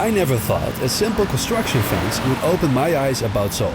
I never thought a simple construction fence would open my eyes about Seoul,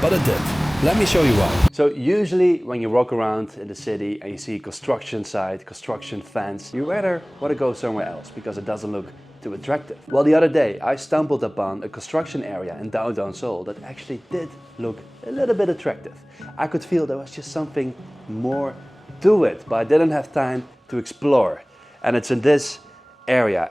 but it did. Let me show you why. So usually when you walk around in the city and you see construction site, construction fence, you rather want to go somewhere else because it doesn't look too attractive. Well, the other day I stumbled upon a construction area in downtown Seoul that actually did look a little bit attractive. I could feel there was just something more to it, but I didn't have time to explore. And it's in this area,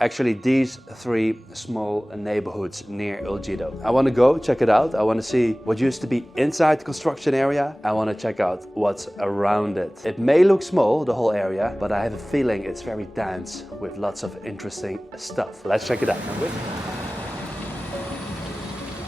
actually these three small neighborhoods near Uljido. I want to go check it out. I want to see what used to be inside the construction area. I want to check out what's around it. It may look small, the whole area, but I have a feeling it's very dense with lots of interesting stuff. Let's check it out.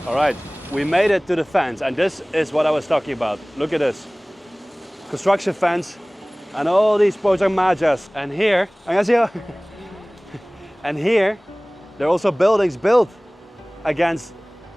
All right, we made it to the fence and this is what I was talking about. Look at this. Construction fence and all these Pojangmajas. And here, 안녕하세요. And here, there are also buildings built against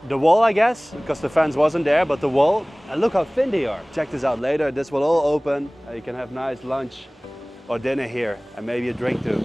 the wall, I guess, because the fence wasn't there, but the wall. And look how thin they are. Check this out later. This will all open. And you can have nice lunch or dinner here, and maybe a drink too.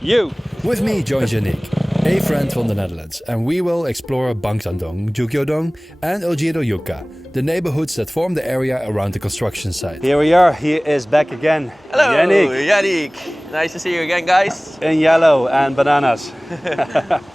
you. With me joins Yannick, a friend from the Netherlands, and we will explore Bangsan-dong, Jukyo-dong, and Uljido-Yuka, the neighborhoods that form the area around the construction site. Here we are. He is back again. Hello, Yannick. Yannick. Nice to see you again, guys. In yellow and bananas.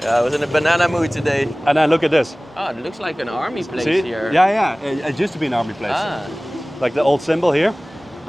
Yeah, I was in a banana mood today. And then look at this. Oh, it looks like an army place See? here. Yeah, yeah. It, it used to be an army place. Ah, Like the old symbol here.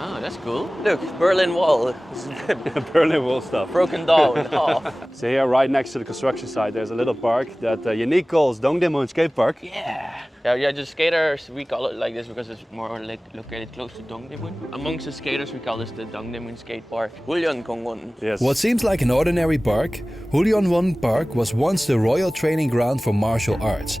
Oh, that's cool. Look, Berlin Wall. Berlin Wall stuff. Broken down in half. So here, right next to the construction site, there's a little park that uh, Yannick calls Dongdaemun Skate Park. Yeah. Yeah, yeah, just skaters, we call it like this because it's more like located close to Dongdaemun. Amongst the skaters, we call this the Dongdaemun Skate Park. Hulyeon Gongwon. Yes. What seems like an ordinary park, Hulyeonwon Park was once the royal training ground for martial arts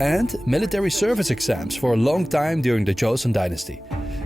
and military service exams for a long time during the Joseon dynasty.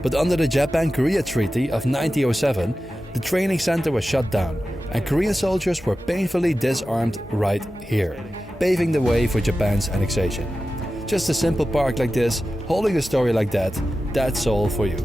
But under the Japan-Korea Treaty of 1907, the training center was shut down and Korean soldiers were painfully disarmed right here, paving the way for Japan's annexation. Just a simple park like this, holding a story like that, that's all for you.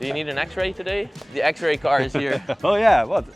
Do you need an x-ray today? The x-ray car is here. Oh yeah, what?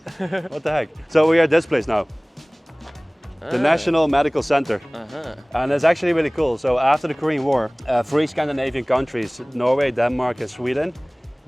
what the heck? So we are at this place now. The National Medical Center. Uh-huh. And it's actually really cool. So after the Korean War, uh, three Scandinavian countries, Norway, Denmark and Sweden,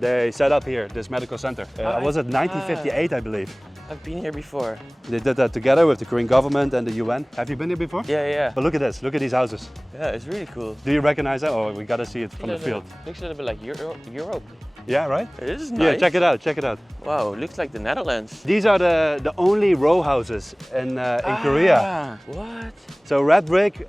they set up here this medical center. Uh, Ah, was it 1958, I believe? I've been here before. They did that together with the Korean government and the UN. Have you been here before? Yeah, yeah. But look at this, look at these houses. Yeah, it's really cool. Do you recognize that? Oh, we gotta see it from the field. Looks a little bit like Euro- Europe. Yeah, right? It is nice. Yeah, check it out, check it out. Wow, looks like the Netherlands. These are the, the only row houses in, uh, in Korea. Ah, What? So red brick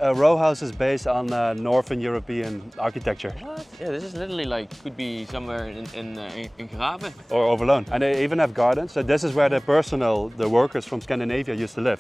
uh, row houses based on uh, Northern European architecture What? Yeah, this is literally like could be somewhere in in uh, in, in Graven. or overloan. And they even have gardens. So this is where the personnel, the workers from Scandinavia used to live.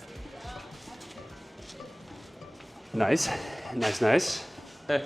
Nice, nice, nice.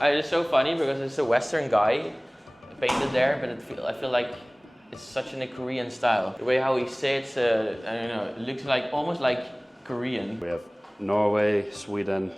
It's so funny because it's a Western guy painted there, but it feel, I feel like it's such in a Korean style. The way how he sits, uh, I don't know, it looks like almost like Korean. We have Norway, Sweden,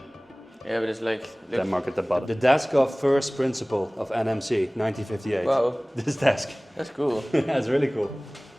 Yeah, but it's like look, Denmark at the bottom. The desk of first principle of NMC, 1958. Wow, This desk. that's cool. That's really cool.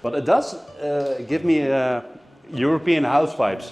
But it does uh, give me uh, European house vibes.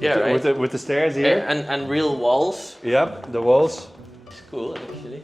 Yeah, with, the, right. with, the, with the stairs here. Yeah, and and real walls. Yep, the walls. It's cool actually.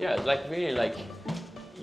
Yeah, it's like really like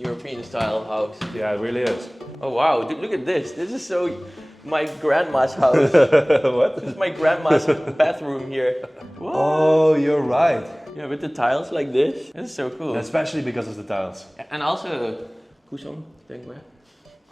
European style house. Yeah, it really is. Oh wow, dude, look at this. This is so my grandma's house. what? this is my grandma's bathroom here. What? Oh, you're right. Yeah, with the tiles like this. This is so cool. Especially because of the tiles. and also, Kusong, maar.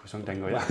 Kusong Tango, yeah.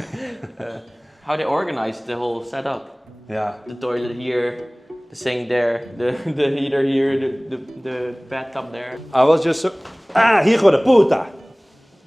Uh, how they organized the whole setup. yeah. The toilet here, the sink there, the, the heater here, the, the, the bathtub there. I was just so... Ah, hijo de puta!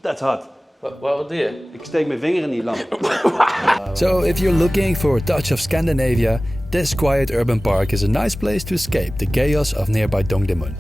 That's hot. Wat, wat doe je? Ik steek mijn vinger in die lamp. So, if you're looking for a touch of Scandinavia, this quiet urban park is a nice place to escape the chaos of nearby Dongdaemun.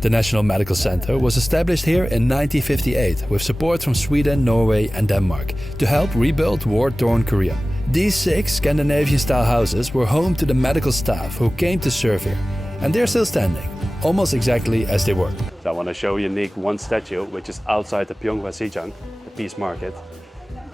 The National Medical Center was established here in 1958 with support from Sweden, Norway, and Denmark to help rebuild war torn Korea. These six Scandinavian style houses were home to the medical staff who came to serve here, and they're still standing, almost exactly as they were. I want to show unique one statue, which is outside the Pyeonghwa Sijang, the Peace Market.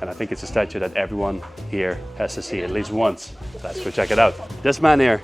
And I think it's a statue that everyone here has to see at least once. Let's go check it out. This man here.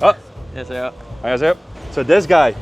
Oh, Yes, yeah. 안녕하세요. So this guy,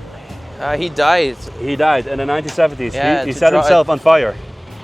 Uh, he died. he died in the 1970s. Yeah, he he to set try- himself on fire.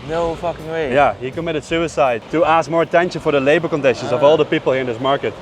No fucking way. Yeah, he committed suicide to ask more attention for the labor conditions of all the people here in this market.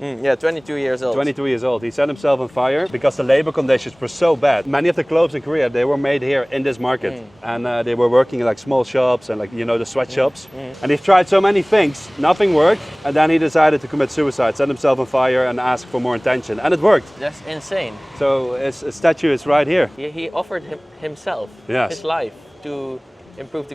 Mm, yeah, 22 years old. 22 years old. He set himself on fire because the labor conditions were so bad. Many of the clothes in Korea they were made here in this market, and uh, they were working in like small shops and like you know the sweatshops. And he tried so many things, nothing worked, and then he decided to commit suicide, set himself on fire, and ask for more attention, and it worked. That's insane. So his, his statue is right here. He, he offered him, himself, Yes. his life, to improve the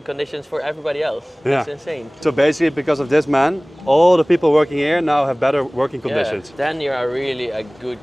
conditions for everybody else. Yeah. That's insane. So basically, because of this man, all the people working here now have better working conditions. Yeah. Then you're really a good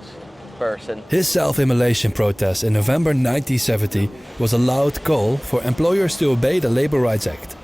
person. His self immolation protest in November 1970 was a loud call for employers to obey the Labor Rights Act.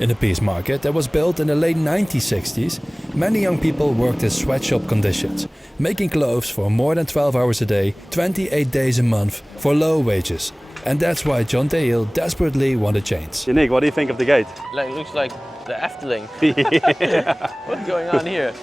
In the peace market that was built in the late 1960s, many young people worked in sweatshop conditions, making clothes for more than 12 hours a day, 28 days a month, for low wages. And that's why John Tail desperately wanted change. Unique, what do you think of the gate? Like looks like the Efteling. What's going on here?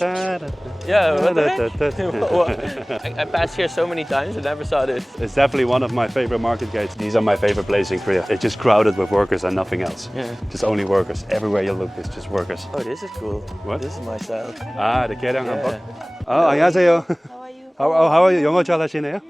Yeah, what the heck? What? I, I passed here so many times and never saw this. It's definitely one of my favorite market gates. These are my favorite places in Korea. It's just crowded with workers and nothing else. Yeah. Just only workers. Everywhere you look, it's just workers. Oh, this is cool. What? This is my style. 아, the 계량 한번. Yeah. 아, 안녕하세요. How are you? How, how, how are you? 영어 잘 하시네요?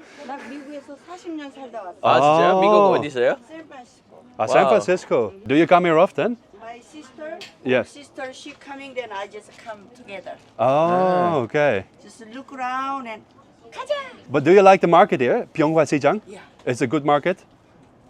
나 미국에서 40년 살다 왔어. 아, 진짜요? 미국 어디서요? 샌프란시스코. 아, San Wow. Francisco. Do you come here often? My sister, Yes. sister, she coming, then I just come together. Oh, okay. Just look around and 가자. But do you like the market here? Pyeonghwa Sijang? Yeah. It's a good market?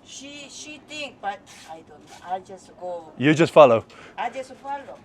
She she think, but I don't know. I just go. You just follow. I just follow.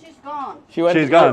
Oh, she's gone. She went She's gone.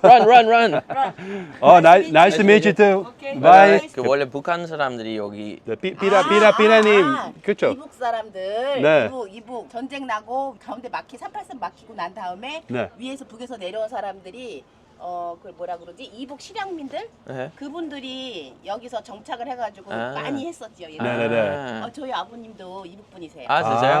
Run, run, run. Run. Oh, nice, nice to meet you too. Okay. Bye. 그 원래 북한 사람들이 여기 네, 피, 피라, 피라, 피라님. 아, 그쵸? 이북 사람들 네. 이북 이북 전쟁 나고 가운데 막히 38선 막히고 난 다음에 네. 위에서 북에서 내려온 사람들이 어 그걸 뭐라 그러지 이북 실향민들 네. 그분들이 여기서 정착을 해가지고 아. 많이 했었죠. 네, 네, 네. 아, 어, 저희 아버님도 이북 분이세요. 아 진짜요?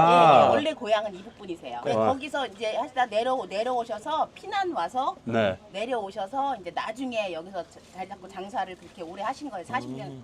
아. 예, 예, 원래 고향은 이북 분이세요. 네, 와. 거기서 이제 하시다 내려 내려오셔서 피난 와서 네. 내려오셔서 이제 나중에 여기서 잘 잡고 장사를 그렇게 오래 하신 거예요. 40년,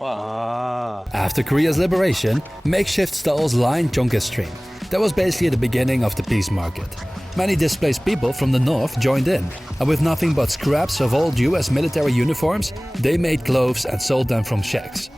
Wow. After Korea's liberation, makeshift stalls lined Jonggye Stream. That was basically the beginning of the peace market. Many displaced people from the north joined in, and with nothing but scraps of old US military uniforms, they made clothes and sold them from shacks.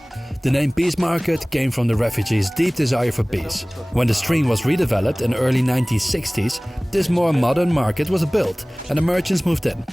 The name Peace Market came from the refugees' deep desire for peace. When the stream was redeveloped in early 1960s, this more modern market was built and the merchants moved in.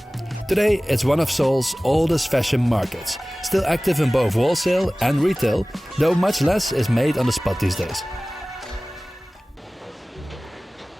Today, it's one of Seoul's oldest fashion markets, still active in both wholesale and retail, though much less is made on the spot these days.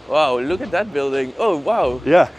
Wow, look at that building. Oh wow, Yeah.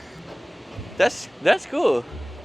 that's that's cool.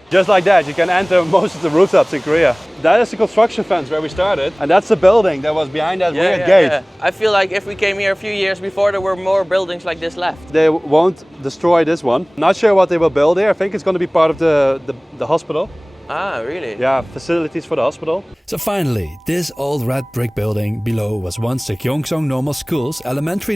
Just like that, you can enter most of the rooftops in Korea. That is the construction fence where we started, and that's the building that was behind that weird gate. I feel like if we came here a few years before, there were more buildings like this left. They won't destroy this one. Not sure what they will build here. I think it's going to be part of the, the, the hospital. Ah, really? Yeah, facilities for the hospital. So finally, this old red brick building below was once the Gyeongsong Normal School's elementary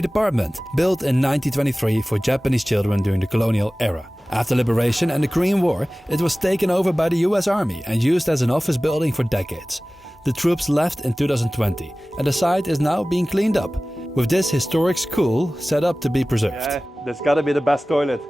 department, built in 1923 for Japanese children during the colonial era. After liberation and the Korean War, it was taken over by the US Army and used as an office building for decades. The troops left in 2020, and the site is now being cleaned up, with this historic school set up to be preserved. Yeah, that's got to be the best toilet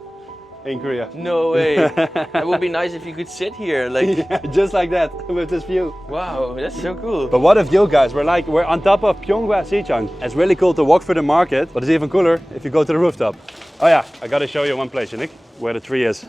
in Korea. No way. it would be nice if you could sit here. Like, Yeah, just like that with this view. wow, that's so cool. But what if you guys were like, we're on top of Pyeonghwa Sichang. It's really cool to walk through the market, but it's even cooler if you go to the rooftop. Oh yeah, I gotta show you one place, Nick, where the tree is.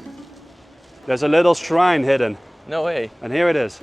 There's a little shrine hidden, No way. and here it is.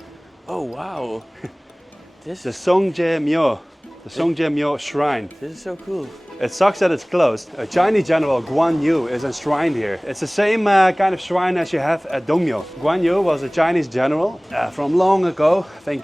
Oh wow. This is The Songje Myo. The Songje Myo shrine. this is so cool. It sucks that it's closed. A Chinese general, Guan Yu, is enshrined here. It's the same uh, kind of shrine as you have at Dongmyo. Guan Yu was a Chinese general uh, from long ago, I think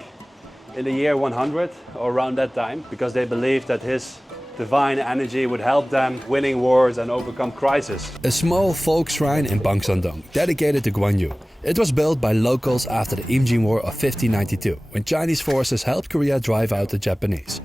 in the year 100 or around that time, because they believed that his divine energy would help them winning wars and overcome crisis. A small folk shrine in Bangsandong, dedicated to Guan Yu. It was built by locals after the Imjin War of 1592, when Chinese forces helped Korea drive out the Japanese.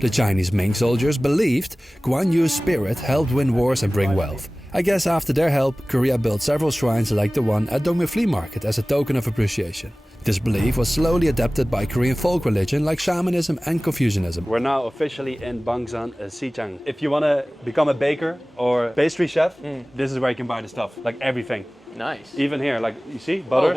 The Chinese Ming soldiers believed Guan Yu's spirit helped win wars and bring wealth. I guess after their help, Korea built several shrines like the one at Dongmyo Flea Market as a token of appreciation. This belief was slowly adapted by Korean folk religion like shamanism and Confucianism. We're now officially in Bangsan, uh, Xichang. If you want to become a baker or pastry chef, this is where you can buy the stuff, like everything. Nice. Even here, like you see, Oh butters.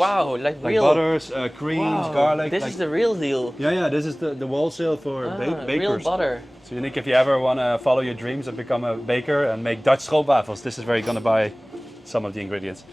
wow, like Like real. butters, uh, creams, Wow, garlic. This like- is the real deal. yeah, yeah. This is the, the wholesale for Ah, ba- real bakers. butter. So, Nick, if you ever want to follow your dreams and become a baker and make Dutch stroopwafels, this is where you're gonna buy some of the ingredients.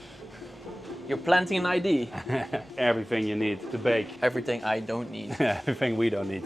You're planting an ID. Everything you need to bake. Everything I don't need. Everything we don't need.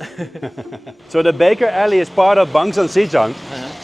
so the Baker Alley is part of Bangsan Xijang,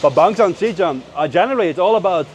but Bangsan Xijang, uh, generally it's all about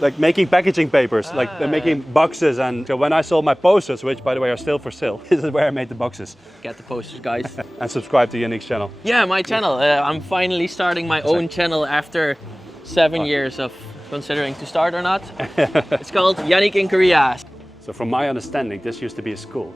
like making packaging papers, like uh, Ah. making boxes. And so when I sold my posters, which by the way are still for sale, this is where I made the boxes. Get the posters, guys. And subscribe to Yannick's channel. yeah, my channel. Uh, I'm finally starting my own channel after seven years of considering to start or not. it's called Yannick in Korea. So from my understanding, this used to be a school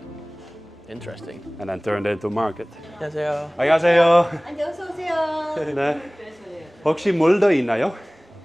Interesting. and then turned into a market. 안녕하세요. 안녕하세요. 안녕 어서 오세요. 네. 혹시 물도 있나요?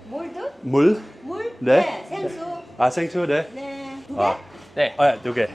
뭘도? 물? 물? 네. 생수. 아 생수 네. 네. 두 개? 아, 네. 아, 두 개.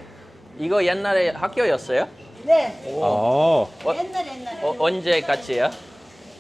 이거 옛날에 학교였어요? 네. 어. 어, 옛날 옛날에. 어, 언제 같이요?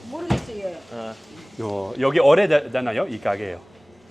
모르겠어요. 어, 여기 오래됐나요? 이 가게요.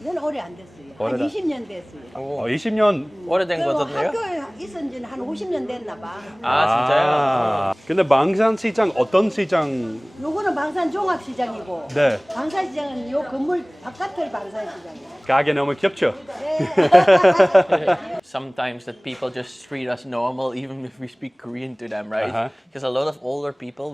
는 오래 안 됐어요. 오래다. 한 20년 됐어요. 어, 20년. 오래된 그리고 거던데요? 학교에 있은 지는 한 50년 됐나 봐. 아, 진짜요? 아, 근데 방산 시장 어떤 시장? 요거는 방산 종합시장이고 네. 방산시장은 요 건물 바깥을 방산시장이에요. 가게 너무 귀엽죠? 네. Sometimes that people just treat us normal even if we speak Korean to them, right? Uh-huh. Because a lot of older people,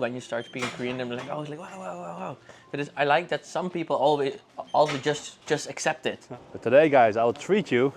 when you start speaking Korean, they're like, oh, it's like wow, wow, wow, wow. But it's, I like that some people always, also just just accept it. But today, guys, I'll treat you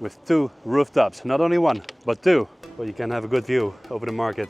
with two rooftops. Not only one, but two. But you can have a good view over the market.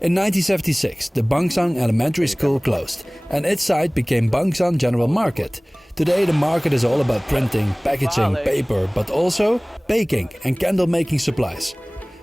In 1976, the Bangsang Elementary School closed, and its site became Bangsang General Market. Today, the market is all about printing, packaging, Wow, paper, but also baking and candle making supplies.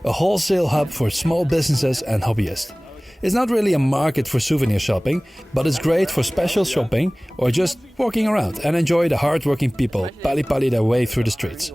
A wholesale hub for small businesses and hobbyists. It's not really a market for souvenir shopping, but it's great for special shopping or just walking around and enjoy the hardworking people pali pali their way through the streets.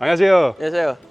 안녕하세요. 안녕하세요.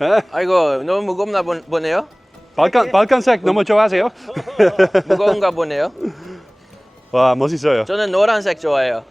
에? 아이고 너무 무겁나 보, 보네요. 발칸 발칸색 너무 좋아하세요? 무거운가 보네요. 와 멋있어요. 저는 노란색 좋아해요.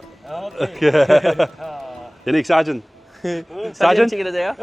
연익 사진. 사진 사진? 찍어도 돼요?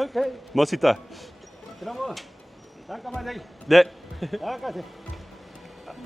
멋있다. 네.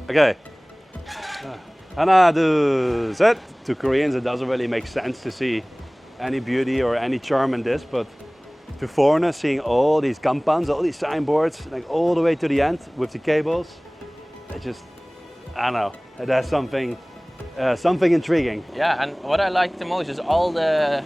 Okay. 하나, 둘, 셋. To Koreans, it doesn't really make sense to see any beauty or any charm in this, but to foreigners, seeing all these gampans, all these signboards, like all the way to the end with the cables, it just, I don't know, it has something, uh, something intriguing. Yeah, and what I like the most is all the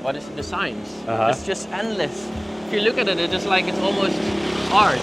what is it, the signs. Uh-huh. It's just endless. If you look at it, it's just like it's almost art.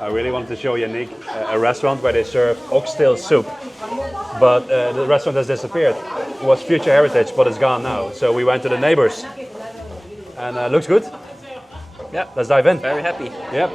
I really wanted to show Yannick uh, a restaurant where they serve oxtail soup, but uh, the restaurant has disappeared. It was Future Heritage, but it's gone now. So we went to the neighbors, and uh, looks good. Yeah, Let's dive in. very happy. Yep.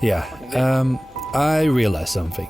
Yeah, um, I realized something.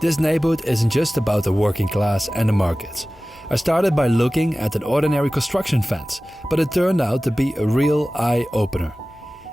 This neighborhood isn't just about the working class and the markets. I started by looking at an ordinary construction fence, but it turned out to be a real eye opener.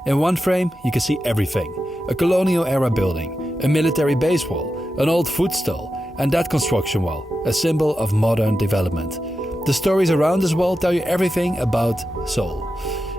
In one frame, you can see everything a colonial era building, a military base wall, an old food stall, and that construction wall, a symbol of modern development. The stories around this wall tell you everything about Seoul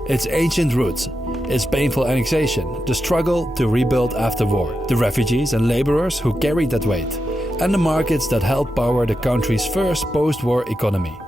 its ancient roots, its painful annexation, the struggle to rebuild after war, the refugees and laborers who carried that weight, and the markets that helped power the country's first post war economy.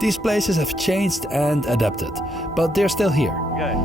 These places have changed and adapted, but they're still here,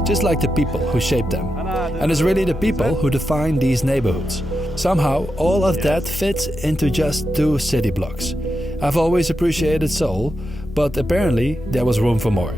just like the people who shaped them. And it's really the people who define these neighborhoods. Somehow, all of that fits into just two city blocks. I've always appreciated Seoul, but apparently there was room for more.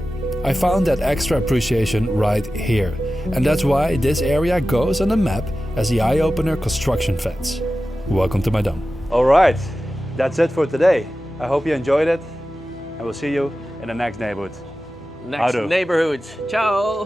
I found that extra appreciation right here, and that's why this area goes on the map as the eye opener construction fence. Welcome to my dome. All right. That's it for today. I hope you enjoyed it, and we'll see you in the next neighborhood. Next Houdoe. neighborhood. Ciao.